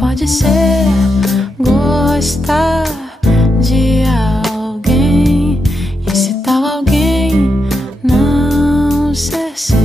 pode ser gostar de alguém e se tal alguém não ser seu.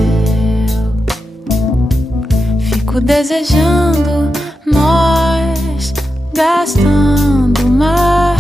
Fico desejando nós gastando mar,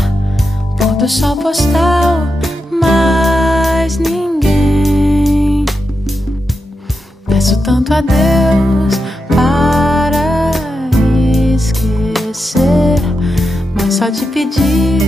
pôr do sol postal, mas ninguém. Peço tanto a Deus só de pedir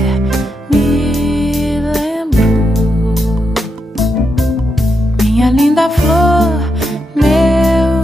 me lembro. Minha linda flor, meu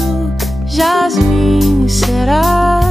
jasmim será.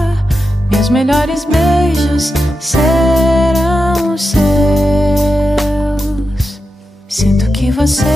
Meus melhores beijos serão seus. Sinto que você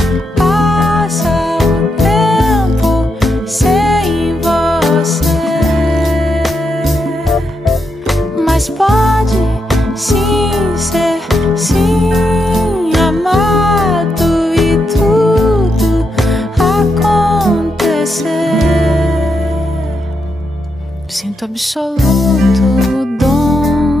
Sinto absoluto dom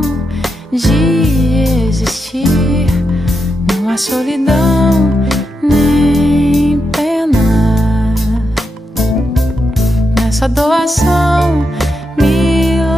de existir. Não há solidão nem pena nessa doação. Milagres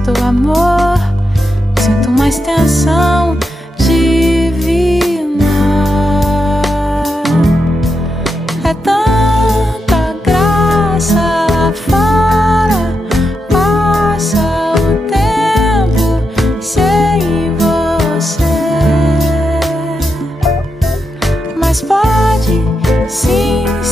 do amor. Sinto uma extensão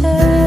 say.